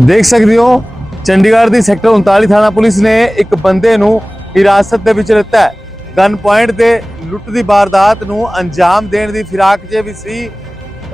ਦੇਖ ਸਕਦੇ ਹੋ, ਚੰਡੀਗੜ੍ਹ ਦੀ ਸੈਕਟਰ 39 ਥਾਣਾ ਪੁਲਿਸ ਨੇ ਇੱਕ ਬੰਦੇ ਨੂੰ ਹਿਰਾਸਤ ਦੇ ਵਿੱਚ ਲਿੱਤਾ ਹੈ। ਗਨ ਪੁਆਇੰਟ ਤੇ ਲੁੱਟ ਦੀ ਵਾਰਦਾਤ ਨੂੰ ਅੰਜਾਮ ਦੇਣ ਦੀ ਫਿਰਾਕ 'ਚ ਵੀ ਸੀ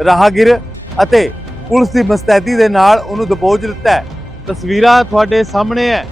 ਰਾਹਗੀਰ ਅਤੇ ਪੁਲਿਸ ਦੀ ਮਸਤੈਦੀ ਦੇ ਨਾਲ ਉਹਨੂੰ ਦਬੋਚ ਲਿੱਤਾ ਹੈ। ਤਸਵੀਰਾਂ ਤੁਹਾਡੇ ਸਾਹਮਣੇ ਹੈ।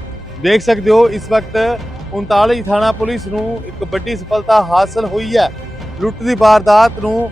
ਦੇਖ ਸਕਦੇ ਹੋ, ਇਸ ਵਕਤ 39 ਥਾਣਾ ਪੁਲਿਸ ਨੂੰ ਇੱਕ ਵੱਡੀ ਸਫਲਤਾ ਹਾਸਲ ਹੋਈ ਹੈ। ਲੁੱਟ ਦੀ ਵਾਰਦਾਤ ਨੂੰ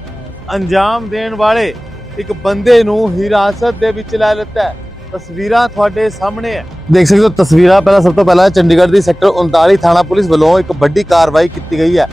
ਅੰਜਾਮ ਦੇਣ ਵਾਲੇ ਇੱਕ ਬੰਦੇ ਨੂੰ ਹਿਰਾਸਤ ਦੇ ਵਿੱਚ ਲੈ ਲਿੱਤਾ ਹੈ। ਤਸਵੀਰਾਂ ਤੁਹਾਡੇ ਸਾਹਮਣੇ ਹੈ। ਦੇਖ ਸਕਦੇ ਹੋ ਤਸਵੀਰਾਂ ਪਹਿਲਾਂ ਸਭ ਤੋਂ ਪਹਿਲਾਂ ਚੰਡੀਗੜ੍ਹ ਦੀ ਸੈਕਟਰ 39 ਥਾਣਾ ਪੁਲਿਸ ਵੱਲੋਂ ਇੱਕ ਵੱਡੀ ਕਾਰਵਾਈ ਕੀਤੀ ਗਈ ਹੈ।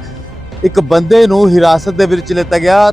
ਇੱਕ ਬੰਦੇ ਨੂੰ ਹਿਰਾਸਤ ਦੇ ਵਿੱਚ ਲਿੱਤਾ ਗਿਆ।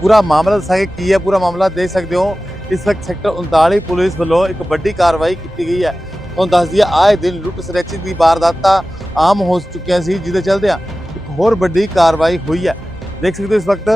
ਪੂਰਾ ਮਾਮਲਾ ਦੱਸਾਂਗੇ ਕੀ ਹੈ, ਪੂਰਾ ਮਾਮਲਾ ਦੇਖ ਸਕਦੇ ਹੋ। ਇਸ ਵਕਤ ਸੈਕਟਰ 39 ਪੁਲਿਸ ਵੱਲੋਂ ਇੱਕ ਵੱਡੀ ਕਾਰਵਾਈ ਕੀਤੀ ਗਈ ਹੈ। ਤੁਹਾਨੂੰ ਦੱਸ ਦਈਏ, ਆਏ ਦਿਨ ਲੁੱਟ ਸਰੈਚਿੰਗ ਦੀ ਵਾਰਦਾਤਾਂ ਆਮ ਹੋ ਚੁੱਕੀਆਂ ਸੀ, ਜਿਹਦੇ ਚੱਲਦਿਆਂ ਇੱਕ ਹੋਰ ਵੱਡੀ ਕਾਰਵਾਈ ਹੋਈ ਹੈ। ਦੇਖ ਸਕਦੇ ਹੋ ਇਸ ਵਕਤ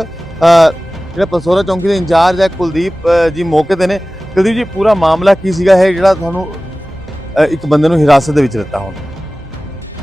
ਜਿਹੜਾ ਪਸੋਰਾ ਚੌਂਕੀ ਦੇ ਇੰਚਾਰਜ ਹੈ ਕੁਲਦੀਪ ਜੀ ਮੌਕੇ ਤੇ ਨੇ। ਕੁਲਦੀਪ ਜੀ ਪੂਰਾ ਮਾਮਲਾ ਕੀ ਸੀਗਾ ਇਹ ਜਿਹੜਾ ਤੁਹਾਨੂੰ ਅ, ਇੱਕ ਬੰਦੇ ਨੂੰ ਹਿਰਾਸਤ ਦੇ ਵਿੱਚ ਲਿੱਤਾ ਹੁਣ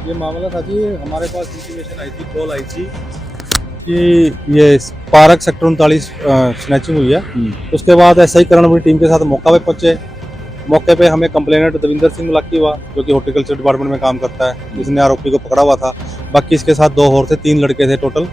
ये मामला था जी हमारे पास इंटीमेशन आई थी कॉल आई थी कि ये पार्क सेक्टर उनतालीस स्नैचिंग हुई है उसके बाद एस आई करण अपनी टीम के साथ मौका पे पहुंचे मौके पे हमें कंप्लेनेंट दविंदर सिंह मुलाकी हुआ जो कि हॉर्टिकल्चर डिपार्टमेंट में काम करता है जिसने आरोपी को पकड़ा हुआ था बाकी इसके साथ दो और थे तीन लड़के थे टोटल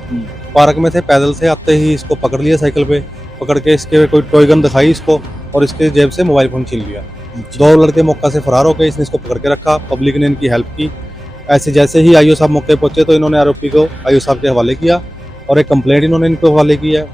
पार्क में थे पैदल से आते ही इसको पकड़ लिया साइकिल पे पकड़ के इसके कोई टॉय गन दिखाई इसको और इसके जेब से मोबाइल फ़ोन छीन लिया। दो लड़के मौका से फरार हो गए इसने इसको पकड़ के रखा पब्लिक ने इनकी हेल्प की। ऐसे जैसे ही आईओ साहब मौके पहुँचे तो इन्होंने आरोपी को आईओ साहब के हवाले किया और एक कंप्लेंट इन्होंने इनके हवाले की है।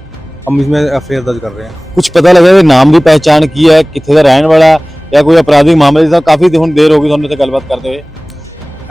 हम इसमें एफ़ दर्ज कर रहे हैं। कुछ पता लगा नाम की पहचान की है कितने का रहने वाला या कोई अपराधी मामले काफ़ी काफ़ी देर होगी तो हमसे गलबात करते हुए?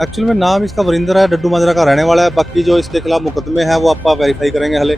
एक्चुअल में नाम इसका वरिंदर है डड्डू माजरा का रहने वाला है। बाकी जो इसके खिलाफ मुकदमे हैं वो आप वेरीफाई करेंगे हले।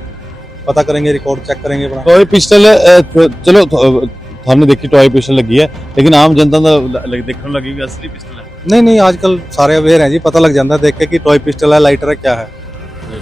पता करेंगे रिकॉर्ड चेक करेंगे तो पिस्टल तो चलो तो, ਚਲੋ ਤੁ- ਤੁਹਾਨੂੰ ਦੇਖੀ ਟੋਏ ਪਿਸਟਲ ਲੱਗੀ ਹੈ ਲੇਕਿਨ ਆਮ ਜਨਤਾ ਦਾ ਲ- ਲ- ਦੇਖਣ ਨੂੰ ਲੱਗੀ ਵੀ ਅਸਲੀ ਪਿਸਟਲ ਹੈ नहीं नहीं आजकल सारे अवेयर हैं जी पता लग जाता है देख के कि टॉय पिस्टल है लाइटर है क्या है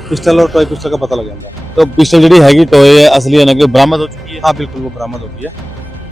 पिस्टल और टॉय पिस्टल का पता लग जाता है ਤਾਂ ਪਿਸਟਲ ਜਿਹੜੀ ਹੈਗੀ ਟੋਏ ਹੈ ਅਸਲੀ ਹੈ ਨਕਲੀ ਬਰਾਮਦ ਹੋ ਚੁੱਕੀ ਹੈ हाँ बिल्कुल वो बरामद हो गई है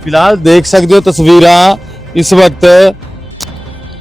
ਫਿਲਹਾਲ ਦੇਖ ਸਕਦੇ ਹੋ ਤਸਵੀਰਾਂ ਇਸ ਵਕਤ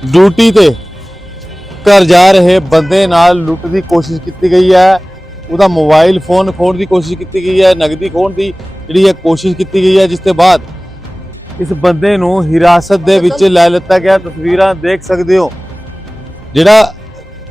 ਡਿਊਟੀ ਤੇ ਘਰ ਜਾ ਰਹੇ ਬੰਦੇ ਨਾਲ ਲੁੱਟ ਦੀ ਕੋਸ਼ਿਸ਼ ਕੀਤੀ ਗਈ ਹੈ ਉਹਦਾ ਮੋਬਾਈਲ ਫੋਨ ਖੋਣ ਦੀ ਕੋਸ਼ਿਸ਼ ਕੀਤੀ ਗਈ ਹੈ ਨਗਦੀ ਖੋਣ ਦੀ ਜਿਹੜੀ ਹੈ ਕੋਸ਼ਿਸ਼ ਕੀਤੀ ਗਈ ਹੈ ਜਿਸ ਤੋਂ ਬਾਅਦ ਇਸ ਬੰਦੇ ਨੂੰ ਹਿਰਾਸਤ ਦੇ ਵਿੱਚ ਲੈ ਲਿੱਤਾ ਗਿਆ ਤਸਵੀਰਾਂ ਦੇਖ ਸਕਦੇ ਹੋ ਜਿਹੜਾ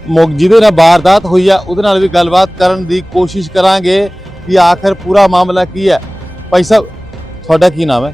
ਮੋ- ਜਿਹਦੇ ਨਾਲ ਵਾਰਦਾਤ ਹੋਈ ਆ ਉਹਦੇ ਨਾਲ ਵੀ ਗੱਲਬਾਤ ਕਰਨ ਦੀ ਕੋਸ਼ਿਸ਼ ਕਰਾਂਗੇ ਕਿ ਆਖਰ ਪੂਰਾ ਮਾਮਲਾ ਕੀ ਹੈ ਭਾਈ ਸਾਹਿਬ ਤੁਹਾਡਾ ਕੀ ਨਾਮ ਹੈ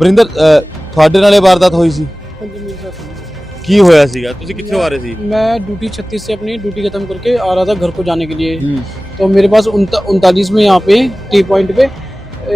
ਵਰਿੰਦਰ ਅ, ਤੁਹਾਡੇ ਨਾਲ ਇਹ ਵਾਰਦਾਤ ਹੋਈ ਸੀ ਕੀ ਹੋਇਆ ਸੀਗਾ ਤੁਸੀਂ ਕਿੱਥੋਂ ਆ ਰਹੇ ਸੀ मैं ड्यूटी छत्तीस से अपनी ड्यूटी खत्म करके आ रहा था घर को जाने के लिए तो मेरे पास उनतालीस में यहाँ पे टी पॉइंट पे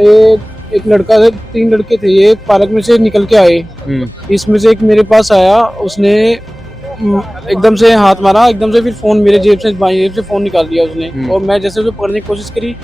एक, एक लड़का था तीन लड़के थे ये पार्क में से निकल के आए। हम्म। इसमें से एक मेरे पास आया उसने एकदम से हाथ मारा एकदम से फिर फ़ोन मेरे जेब से बाई जेब से फ़ोन निकाल दिया उसने। हम्म। और मैं जैसे उसे पकड़ने की कोशिश करी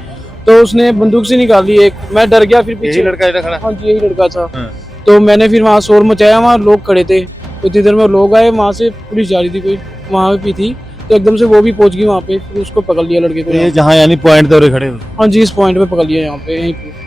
तो उसने बंदूक से निकाल दी एक। मैं डर गया फिर पीछे लड़का हाँ जी यही लड़का था। हाँ। तो मैंने फिर वहाँ शोर मचाया वहाँ लोग खड़े थे। इतनी देर में लोग आए वहाँ से पुलिस जा रही थी कोई वहाँ भी थी। तो एकदम से वो भी पहुँच गई वहाँ पे फिर उसको पकड़ लिया लड़के को तो ये जहाँ यानी पॉइंट पे खड़े हाँ जी इस पॉइंट पे पकड़ लिया यहाँ पे यहीं पे।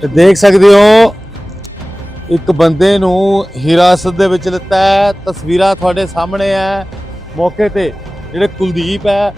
ਤੇ ਦੇਖ ਸਕਦੇ ਹੋ, ਇੱਕ ਬੰਦੇ ਨੂੰ ਹਿਰਾਸਤ ਦੇ ਵਿੱਚ ਲਿੱਤਾ ਹੈ, ਤਸਵੀਰਾਂ ਤੁਹਾਡੇ ਸਾਹਮਣੇ ਹੈ, ਮੌਕੇ ਤੇ ਜਿਹੜੇ ਕੁਲਦੀਪ ਹੈ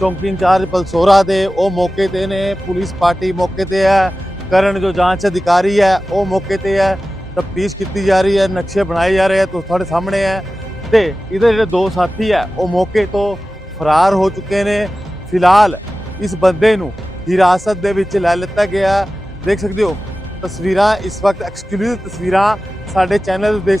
ਚੌਂਕੀ ਇੰਚਾਰਜ ਪਲਸੋਰਾ ਦੇ, ਉਹ ਮੌਕੇ ਤੇ ਨੇ, ਪੁਲਿਸ ਪਾਰਟੀ ਮੌਕੇ ਤੇ ਹੈ, ਕਰਨ ਜੋ ਜਾਂਚ ਅਧਿਕਾਰੀ ਹੈ, ਉਹ ਮੌਕੇ ਤੇ ਹੈ, ਤਫਤੀਸ਼ ਕੀਤੀ ਜਾ ਰਹੀ ਹੈ, ਨਕਸ਼ੇ ਬਣਾਏ ਜਾ ਰਹੇ ਹੈ ਤੁਹਾਡੇ ਸਾਹਮਣੇ ਹੈ ਤੇ ਇਹਦੇ ਜਿਹੜੇ ਦੋ ਸਾਥੀ ਹੈ, ਉਹ ਮੌਕੇ ਤੋਂ ਫਰਾਰ ਹੋ ਚੁੱਕੇ ਨੇ। ਫਿਲਹਾਲ ਇਸ ਬੰਦੇ ਨੂੰ ਹਿਰਾਸਤ ਦੇ ਵਿੱਚ ਲੈ ਲਿੱਤਾ ਗਿਆ। ਦੇਖ ਸਕਦੇ ਹੋ, ਤਸਵੀਰਾਂ, ਇਸ ਵਕਤ ਐਕਸਕਲੂਸਿਵ ਤਸਵੀਰਾਂ ਸਾਡੇ ਚੈਨਲ ਤੇ ਦੇਖ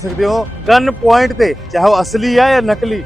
ਸਕਦੇ ਹੋ ਗਨ ਪੁਆਇੰਟ ਤੇ, ਚਾਹੇ ਉਹ ਅਸਲੀ ਹੈ ਜਾਂ ਨਕਲੀ।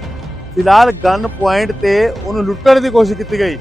ਫਿਲਹਾਲ ਗਨ ਪੁਆਇੰਟ ਤੇ ਉਹਨੂੰ ਲੁੱਟਣ ਦੀ ਕੋਸ਼ਿਸ਼ ਕੀਤੀ ਗਈ।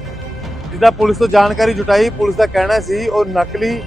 ਜਿੱਦਾਂ ਪੁਲਿਸ ਤੋਂ ਜਾਣਕਾਰੀ ਜੁਟਾਈ, ਪੁਲਿਸ ਦਾ ਕਹਿਣਾ ਸੀ, ਉਹ ਨਕਲੀ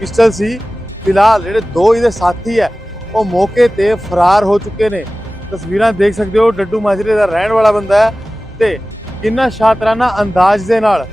ਪਿਸਟਲ ਸੀ। ਫਿਲਹਾਲ ਜਿਹੜੇ ਦੋ ਇਹਦੇ ਸਾਥੀ ਹੈ, ਉਹ ਮੌਕੇ ਤੇ ਫਰਾਰ ਹੋ ਚੁੱਕੇ ਨੇ। ਤਸਵੀਰਾਂ ਦੇਖ ਸਕਦੇ ਹੋ, ਡੱਡੂ ਮਾਜਰੇ ਦਾ ਰਹਿਣ ਵਾਲਾ ਬੰਦਾ ਹੈ ਤੇ ਕਿੰਨਾ ਸ਼ਾਤਰਾਨਾ ਅੰਦਾਜ਼ ਦੇ ਨਾਲ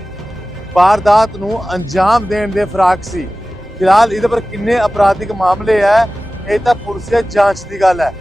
ਵਾਰਦਾਤ ਨੂੰ ਅੰਜਾਮ ਦੇਣ ਦੇ ਫਰਾਕ ਸੀ। ਫਿਲਹਾਲ ਇਹਦੇ ਪਰ ਕਿੰਨੇ ਅਪਰਾਧਿਕ ਮਾਮਲੇ ਹੈ ਇਹ ਤਾਂ ਪੁਲਿਸ ਦੀ ਜਾਂਚ ਦੀ ਗੱਲ ਹੈ।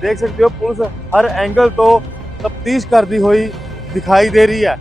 ਦੇਖ ਸਕਦੇ ਹੋ, ਪੁਲਿਸ ਹਰ ਐਂਗਲ ਤੋਂ ਤਫਤੀਸ਼ ਕਰਦੀ ਹੋਈ ਦਿਖਾਈ ਦੇ ਰਹੀ ਹੈ।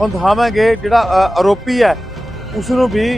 ਹੁਣ ਦਿਖਾਵਾਂਗੇ ਜਿਹੜਾ ਆਰੋਪੀ ਹੈ ਉਸ ਨੂੰ ਵੀ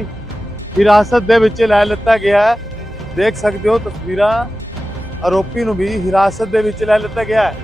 ਹਿਰਾਸਤ ਦੇ ਵਿੱਚ ਲੈ ਲਿੱਤਾ ਗਿਆ ਹੈ। ਦੇਖ ਸਕਦੇ ਹੋ ਤਸਵੀਰਾਂ, ਆਰੋਪੀ ਨੂੰ ਵੀ ਹਿਰਾਸਤ ਦੇ ਵਿੱਚ ਲੈ ਲਿੱਤਾ ਗਿਆ ਹੈ।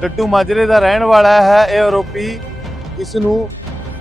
ਡੱਡੂ ਮਾਜਰੇ ਦਾ ਰਹਿਣ ਵਾਲਾ ਹੈ ਇਹ ਆਰੋਪੀ ਇਸ ਨੂੰ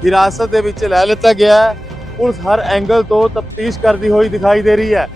ਹਿਰਾਸਤ ਦੇ ਵਿੱਚ ਲੈ ਲਿੱਤਾ ਗਿਆ ਹੈ। ਪੁਲਿਸ ਹਰ ਐਂਗਲ ਤੋਂ ਤਫਤੀਸ਼ ਕਰਦੀ ਹੋਈ ਦਿਖਾਈ ਦੇ ਰਹੀ ਹੈ।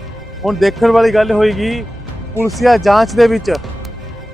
ਹੁਣ ਦੇਖਣ ਵਾਲੀ ਗੱਲ ਹੋਏਗੀ ਪੁਲਸੀਆ ਜਾਂਚ ਦੇ ਵਿੱਚ।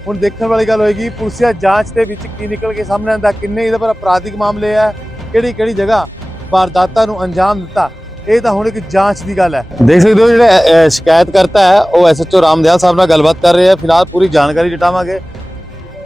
ਹੁਣ ਦੇਖਣ ਵਾਲੀ ਗੱਲ ਹੋਏਗੀ ਪੁਲਸੀਆ ਜਾਂਚ ਦੇ ਵਿੱਚ ਕੀ ਨਿਕਲ ਕੇ ਸਾਹਮਣੇ ਆਉਂਦਾ, ਕਿੰਨੇ ਇਹਦੇ ਪਰ ਅਪਰਾਧਿਕ ਮਾਮਲੇ ਆ, ਕਿਹੜੀ ਕਿਹੜੀ ਜਗ੍ਹਾ ਵਾਰਦਾਤਾਂ ਨੂੰ ਅੰਜਾਮ ਦਿੱਤਾ। ਇਹ ਤਾਂ ਹੁਣ ਇੱਕ ਜਾਂਚ ਦੀ ਗੱਲ ਹੈ। ਦੇਖ ਸਕਦੇ ਹੋ ਜਿਹੜਾ ਸ਼ਿਕਾਇਤ ਕਰਤਾ ਹੈ, ਉਹ ਐਸਐਚਓ ਰਾਮਦਿਆਲ ਸਾਹਿਬ ਨਾਲ ਗੱਲਬਾਤ ਕਰ ਰਹੇ ਆ ਫਿਲਹਾਲ ਪੂਰੀ ਜਾਣਕਾਰੀ ਜਟਾਵਾਂਗੇ।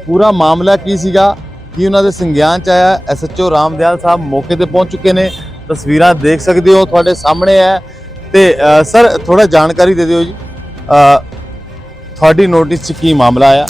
ਪੂਰਾ ਮਾਮਲਾ ਕੀ ਸੀਗਾ? ਕੀ ਉਹਨਾਂ ਦੇ ਸੰਗਿਆਨ ਚ ਆਇਆ? ਐਸਐਚਓ ਰਾਮਦਿਆਲ ਸਾਹਿਬ ਮੌਕੇ ਤੇ ਪਹੁੰਚ ਚੁੱਕੇ ਨੇ। ਤਸਵੀਰਾਂ ਦੇਖ ਸਕਦੇ ਹੋ, ਤੁਹਾਡੇ ਸਾਹਮਣੇ ਹੈ। ਤੇ ਸਰ ਥੋੜਾ ਜਾਣਕਾਰੀ ਦੇ ਦਿਓ ਜੀ। ਤੁਹਾਡੀ ਨੋਟਿਸ 'ਚ ਕੀ ਮਾਮਲਾ ਆਇਆ?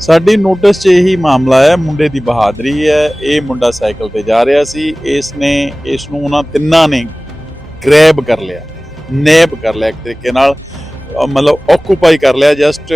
ਸਾਡੀ ਨੋਟਿਸ 'ਚ ਇਹੀ ਮਾਮਲਾ ਹੈ, ਮੁੰਡੇ ਦੀ ਬਹਾਦਰੀ ਹੈ। ਇਹ ਮੁੰਡਾ ਸਾਈਕਲ ਤੇ ਜਾ ਰਿਹਾ ਸੀ। ਇਸ ਨੇ ਇਸ ਨੂੰ ਉਹਨਾਂ ਤਿੰਨਾਂ ਨੇ ਗ੍ਰੈਬ ਕਰ ਲਿਆ ਨੇਬ ਕਰ ਲਿਆ ਇੱਕ ਤਰੀਕੇ ਨਾਲ। ਮਤਲਬ ਆਕੂਪਾਈ ਕਰ ਲਿਆ ਜਸਟ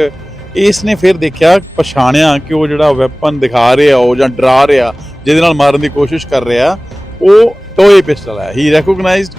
ਇਸ ਨੇ ਫਿਰ ਦੇਖਿਆ, ਪਛਾਣਿਆ ਕਿ ਉਹ ਜਿਹੜਾ ਵੈਪਨ ਦਿਖਾ ਰਿਹਾ, ਉਹ ਜਾਂ ਡਰਾ ਰਿਹਾ, ਜਿਹਦੇ ਨਾਲ ਮਾਰਨ ਦੀ ਕੋਸ਼ਿਸ਼ ਕਰ ਰਿਹਾ। ਉਹ ਟੋਏ ਪਿਸਟਲ ਹੈ ਹੀ ਰੈਕੋਗਨਾਈਜ਼ਡ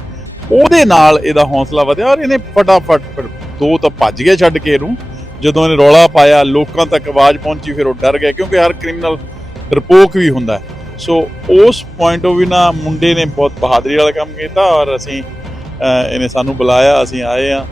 ਉਹਦੇ ਨਾਲ ਇਹਦਾ ਹੌਸਲਾ ਵਧਿਆ ਔਰ ਇਹਨੇ ਫਟਾਫਟ ਫਿਰ ਦੋ ਤਾਂ ਭੱਜ ਗਿਆ ਛੱਡ ਕੇ ਇਹਨੂੰ। ਜਦੋਂ ਇਹਨੇ ਰੌਲਾ ਪਾਇਆ, ਲੋਕਾਂ ਤੱਕ ਆਵਾਜ਼ ਪਹੁੰਚੀ, ਫਿਰ ਉਹ ਡਰ ਗਏ ਕਿਉਂਕਿ ਹਰ ਕ੍ਰਿਮੀਨਲ ਡਰਪੋਕ ਵੀ ਹੁੰਦਾ ਸੋ ਉਸ ਪੁਆਇੰਟ ਆਫ ਵੀ ਨਾ ਮੁੰਡੇ ਨੇ ਬਹੁਤ ਬਹਾਦਰੀ ਵਾਲਾ ਕੰਮ ਕੀਤਾ ਔਰ ਅਸੀਂ ਇਹਨੇ ਸਾਨੂੰ ਬੁਲਾਇਆ, ਅਸੀਂ ਆਏ ਆ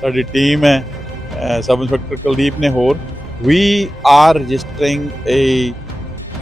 ਸਾਡੀ ਟੀਮ ਹੈ ਸਬ ਇੰਸਪੈਕਟਰ ਕੁਲਦੀਪ ਨੇ ਹੋਰ। We are registering a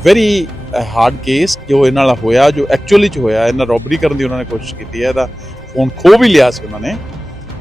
very hard case ਜੋ ਇਹਨਾਂ ਨਾਲ ਹੋਇਆ, ਜੋ ਐਕਚੁਅਲੀ ਚ ਹੋਇਆ, ਇਹਨਾਂ ਰੋਬਰੀ ਕਰਨ ਦੀ ਉਹਨਾਂ ਨੇ ਕੋਸ਼ਿਸ਼ ਕੀਤੀ ਹੈ, ਇਹਦਾ ਫੋਨ ਖੋ ਵੀ ਲਿਆ ਸੀ ਉਹਨਾਂ ਨੇ।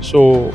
So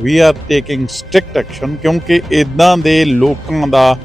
we are taking strict action ਕਿਉਂਕਿ ਇਦਾਂ ਦੇ ਲੋਕਾਂ ਦਾ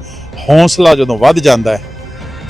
ਹੌਸਲਾ ਜਦੋਂ ਵੱਧ ਜਾਂਦਾ ਹੈ,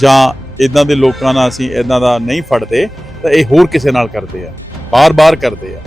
ਜਾਂ ਇਦਾਂ ਦੇ ਲੋਕਾਂ ਨਾਲ ਅਸੀਂ ਇਦਾਂ ਦਾ ਨਹੀਂ ਫੜਦੇ, ਤਾਂ ਇਹ ਹੋਰ ਕਿਸੇ ਨਾਲ ਕਰਦੇ ਆ, ਬਾਰ-ਬਾਰ ਕਰਦੇ ਆ।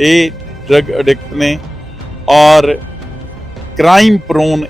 ਇਹ ਡਰਗ ਐਡਿਕਟ ਨੇ ਔਰ ਕ੍ਰਾਈਮ ਪ੍ਰੋਨ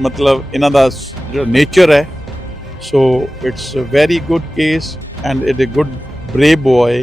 ਮਤਲਬ ਇਹਨਾਂ ਦਾ ਜਿਹੜਾ ਨੇਚਰ ਹੈ so it's a very good case and it a good brave boy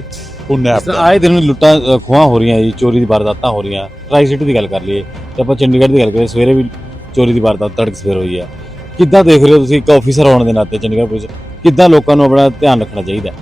who is napped ਤਰ੍ਹਾਂ ਆਏ ਦਿਨ ਲੁੱਟਾਂ ਅ, ਖੋਹਾਂ ਹੋ ਰਹੀਆਂ ਜੀ ਚੋਰੀ ਦੀ ਵਾਰਦਾਤਾਂ ਹੋ ਰਹੀਆਂ। ਟਰਾਈ ਸਿਟੀ ਦੀ ਗੱਲ ਕਰ ਲਈਏ ਤੇ ਆਪਾਂ ਚੰਡੀਗੜ੍ਹ ਦੀ ਗੱਲ ਕਰੀਏ ਸਵੇਰੇ ਵੀ ਚੋਰੀ ਦੀ ਵਾਰਦਾਤ ਤੜਕ ਸਵੇਰ ਹੋਈ ਹੈ ਕਿੱਦਾਂ ਦੇਖ ਰਹੇ ਹੋ ਤੁਸੀਂ ਇੱਕ ਆਫੀਸਰ ਹੋਣ ਦੇ ਨਾਤੇ ਚੰਡੀਗੜ੍ਹ ਪੁਲਿਸ? ਕਿੱਦਾਂ ਲੋਕਾਂ ਨੂੰ ਆਪਣਾ ਧਿਆਨ ਰੱਖਣਾ ਚਾਹੀਦਾ? ਹੈ?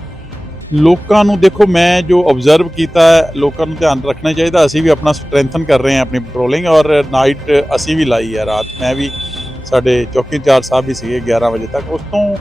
ਲੋਕਾਂ ਨੂੰ ਦੇਖੋ ਮੈਂ ਜੋ ਆਬਜ਼ਰਵ ਕੀਤਾ ਹੈ ਲੋਕਾਂ ਨੂੰ ਧਿਆਨ ਰੱਖਣਾ ਚਾਹੀਦਾ। ਅਸੀਂ ਵੀ ਆਪਣਾ ਸਟਰੈਂਥਨ ਕਰ ਰਹੇ ਹਾਂ ਆਪਣੀ ਪੈਟਰੋਲਿੰਗ ਔਰ ਨਾਈਟ ਅਸੀਂ ਵੀ ਲਾਈ ਹੈ ਰਾਤ। ਮੈਂ ਵੀ ਸਾਡੇ ਚੌਕੀਦਾਰ ਸਾਹਿਬ ਵੀ ਸੀਗੇ 11 ਵਜੇ ਤੱਕ। ਉਸ ਤੋਂ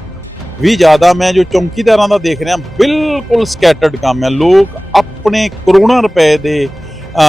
ਵੀ ਜ਼ਿਆਦਾ ਮੈਂ ਜੋ ਚੌਕੀਦਾਰਾਂ ਦਾ ਦੇਖ ਰਿਹਾ, ਬਿਲਕੁਲ ਸਕੈਟਰਡ ਕੰਮ ਹੈ। ਲੋਕ ਆਪਣੇ ਕਰੋੜਾਂ ਰੁਪਏ ਦੇ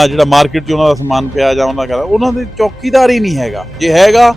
ਜਿਹੜਾ ਮਾਰਕੀਟ 'ਚ ਉਹਨਾਂ ਦਾ ਸਮਾਨ ਪਿਆ ਜਾਂ ਉਹਨਾਂ ਦਾ ਉਹਨਾਂ ਦੇ ਚੌਕੀਦਾਰ ਹੀ ਨਹੀਂ ਹੈਗਾ। ਜੇ ਹੈਗਾ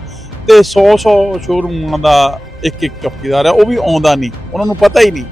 ਤੇ 100 100 ਸ਼ੋਰੂਮਾਂ ਦਾ ਇੱਕ ਇੱਕ ਚੌਕੀਦਾਰ ਹੈ, ਉਹ ਵੀ ਆਉਂਦਾ ਨਹੀਂ, ਉਹਨਾਂ ਨੂੰ ਪਤਾ ਹੀ ਨਹੀਂ।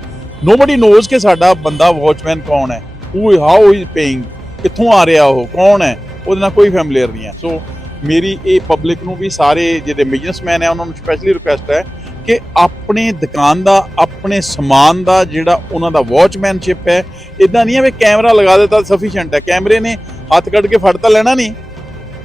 ਨੋਬਡੀ ਨੋਜ਼ ਕਿ ਸਾਡਾ ਬੰਦਾ ਵਾਚਮੈਨ ਕੌਣ ਹੈ। ਹੂ ਹਾਊ ਇਜ਼ ਪੇਇੰਗ ਕਿੱਥੋਂ ਆ ਰਿਹਾ ਉਹ? ਕੌਣ ਹੈ? ਉਹਦੇ ਨਾਲ ਕੋਈ ਫੈਮਲੀਅਰ ਨਹੀਂ ਹੈ। ਸੋ ਮੇਰੀ ਇਹ ਪਬਲਿਕ ਨੂੰ ਵੀ ਸਾਰੇ ਜਿਹੜੇ ਬਿਜ਼ਨਸਮੈਨ ਹੈ ਉਹਨਾਂ ਨੂੰ ਸਪੈਸ਼ਲੀ ਰਿਕੁਐਸਟ ਹੈ ਕਿ ਆਪਣੇ ਦੁਕਾਨ ਦਾ, ਆਪਣੇ ਸਮਾਨ ਦਾ ਜਿਹੜਾ ਉਹਨਾਂ ਦਾ ਵਾਚਮੈਨਸ਼ਿਪ ਹੈ ਇਦਾਂ ਨਹੀਂ ਹੈ ਵੀ ਕੈਮਰਾ ਲਗਾ ਦਿੱਤਾ ਸਫੀਸ਼ੀਐਂਟ ਹੈ। ਕੈਮਰੇ ਨੇ ਹੱਥ ਕੱਢ ਕੇ ਫੜ ਤਾਂ ਲੈਣਾ ਨਹੀਂ।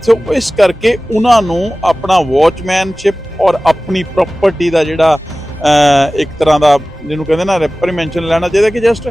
ਸੋ ਇਸ ਕਰਕੇ ਉਹਨਾਂ ਨੂੰ ਆਪਣਾ ਵਾਚਮੈਨਸ਼ਿਪ ਔਰ ਆਪਣੀ ਪ੍ਰਾਪਰਟੀ ਦਾ ਜਿਹੜਾ ਇੱਕ ਤਰ੍ਹਾਂ ਦਾ ਜਿਹਨੂੰ ਕਹਿੰਦੇ ਨਾ ਰਿਪਰੀਮੈਂਸ਼ਨ ਲੈਣਾ ਚਾਹੀਦਾ ਕਿ ਜਸਟ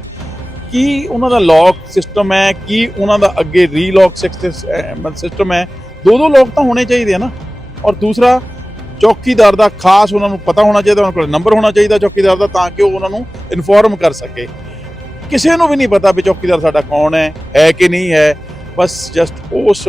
ਕੀ ਉਹਨਾਂ ਦਾ ਲੌਕ ਸਿਸਟਮ ਹੈ, ਕੀ ਉਹਨਾਂ ਦਾ ਅੱਗੇ ਰੀਲੌਕ ਸਿਸਟਮ ਹੈ ਦੋ ਦੋ ਲੋਕ ਤਾਂ ਹੋਣੇ ਚਾਹੀਦੇ ਆ ਨਾ। ਔਰ ਦੂਸਰਾ, ਚੌਕੀਦਾਰ ਦਾ ਖਾਸ ਉਹਨਾਂ ਨੂੰ ਪਤਾ ਹੋਣਾ ਚਾਹੀਦਾ, ਉਹਨਾਂ ਕੋਲ ਨੰਬਰ ਹੋਣਾ ਚਾਹੀਦਾ ਚੌਕੀਦਾਰ ਦਾ ਤਾਂ ਕਿ ਉਹ ਉਹਨਾਂ ਨੂੰ ਇਨਫੋਰਮ ਕਰ ਸਕੇ। ਕਿਸੇ ਨੂੰ ਵੀ ਨਹੀਂ ਪਤਾ ਵੀ ਚੌਕੀਦਾਰ ਸਾਡਾ ਕੌਣ ਹੈ ਹੈ ਕਿ ਨਹੀਂ ਹੈ। ਬਸ ਜਸਟ ਉਸ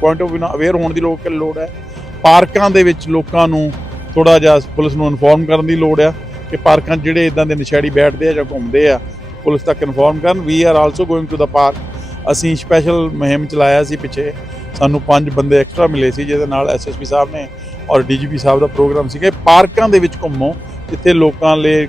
ਪੁਆਇੰਟ ਆਫ View ਅਵੇਅਰ ਹੋਣ ਦੀ ਲੋਕ ਲੋੜ ਹੈ। ਪਾਰਕਾਂ ਦੇ ਵਿੱਚ ਲੋਕਾਂ ਨੂੰ ਥੋੜਾ ਜਿਹਾ ਪੁਲਿਸ ਨੂੰ ਇਨਫੋਰਮ ਕਰਨ ਦੀ ਲੋੜ ਆ ਕਿ ਪਾਰਕਾਂ 'ਚ ਜਿਹੜੇ ਇਦਾਂ ਦੇ ਨਸ਼ੇੜੀ ਬੈਠਦੇ ਆ ਜਾਂ ਘੁੰਮਦੇ ਆ, ਪੁਲਿਸ ਤੱਕ ਇਨਫੋਰਮ ਕਰਨ। We are also going to the park ਅਸੀਂ ਸਪੈਸ਼ਲ ਮੁਹਿੰਮ ਚਲਾਇਆ ਸੀ ਪਿੱਛੇ। ਸਾਨੂੰ ਪੰਜ ਬੰਦੇ ਐਕਸਟਰਾ ਮਿਲੇ ਸੀ, ਜਿਹਦੇ ਨਾਲ ਐਸਐਸਪੀ ਸਾਹਿਬ ਨੇ ਔਰ ਡੀਜੀਪੀ ਸਾਹਿਬ ਦਾ ਪ੍ਰੋਗਰਾਮ ਸੀਗਾ। ਪਾਰਕਾਂ ਦੇ ਵਿੱਚ ਘੁੰਮੋ, ਜਿੱਥੇ ਲੋਕਾਂ ਲਈ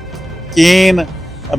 ਕੇਨ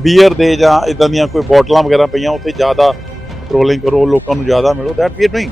ਬੀਅਰ ਦੇ ਜਾਂ ਇਦਾਂ ਦੀਆਂ ਕੋਈ ਬੋਟਲਾਂ ਵਗੈਰਾ ਪਈਆਂ, ਉੱਥੇ ਜ਼ਿਆਦਾ ਪੈਟਰੋਲਿੰਗ ਕਰੋ, ਲੋਕਾਂ ਨੂੰ ਜ਼ਿਆਦਾ ਮਿਲੋ ਦੈਟ ਵੀ ਡੂਇੰਗ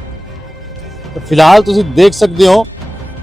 ਫਿਲਹਾਲ ਤੁਸੀਂ ਦੇਖ ਸਕਦੇ ਹੋ,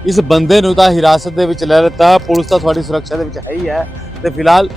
ਇਸ ਬੰਦੇ ਨੂੰ ਤਾਂ ਹਿਰਾਸਤ ਦੇ ਵਿੱਚ ਲੈ ਲਿੱਤਾ, ਪੁਲਿਸ ਤਾਂ ਤੁਹਾਡੀ ਸੁਰੱਖਿਆ ਦੇ ਵਿੱਚ ਹੈ ਹੀ ਹੈ। ਤੇ ਫਿਲਹਾਲ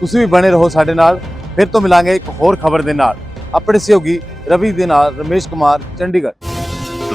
ਤੁਸੀਂ ਵੀ ਬਣੇ ਰਹੋ ਸਾਡੇ ਨਾਲ, ਫਿਰ ਤੋਂ ਮਿਲਾਂਗੇ ਇੱਕ ਹੋਰ ਖਬਰ ਦੇ ਨਾਲ। ਆਪਣੇ ਸਹਿਯੋਗੀ ਰਵੀ ਦੇ ਨਾਲ, ਰਮੇਸ਼ ਕੁਮਾਰ, ਚੰਡੀਗੜ੍ਹ।